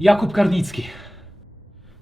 Jakub Karnicki.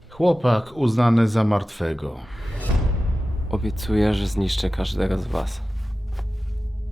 Chłopak uznany za martwego. Obiecuję, że zniszczę każdego z was.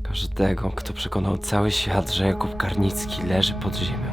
Każdego, kto przekonał cały świat, że Jakub Karnicki leży pod ziemią.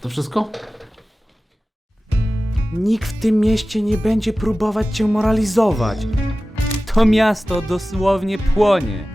To wszystko? Nikt w tym mieście nie będzie próbować cię moralizować. To miasto dosłownie płonie.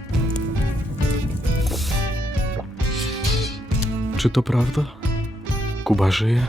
Czy to prawda? Kuba żyje?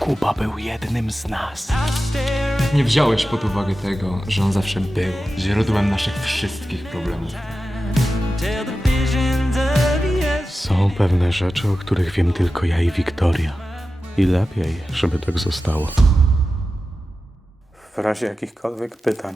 Kuba był jednym z nas. Nie wziąłeś pod uwagę tego, że on zawsze był źródłem naszych wszystkich problemów. Są pewne rzeczy, o których wiem tylko ja i Wiktoria. I lepiej, żeby tak zostało. W razie jakichkolwiek pytań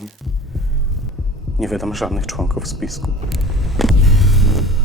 nie wydam żadnych członków spisku.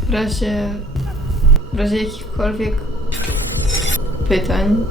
W razie, w razie jakichkolwiek pytań,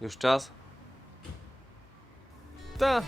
Już czas? Ta.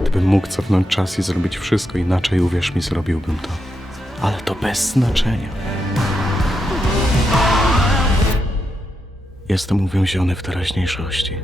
Gdybym mógł cofnąć czas i zrobić wszystko inaczej, uwierz mi, zrobiłbym to. Ale to bez znaczenia. Jestem uwięziony w teraźniejszości.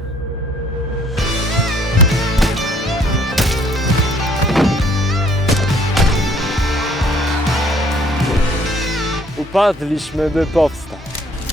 Upadliśmy, by powstać.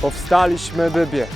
Powstaliśmy, by biec.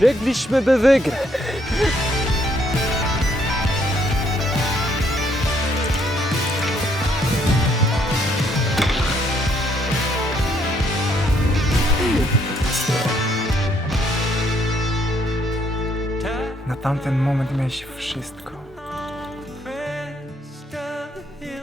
Biegliśmy, by wygrać. Na tamten moment miałeś wszystko.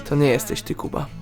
To nie jesteś ty, Kuba.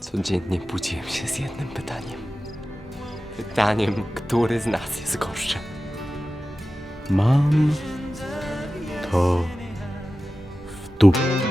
Codziennie budziłem się z jednym pytaniem. Pytaniem, który z nas jest gorszy. Mam to w dupie.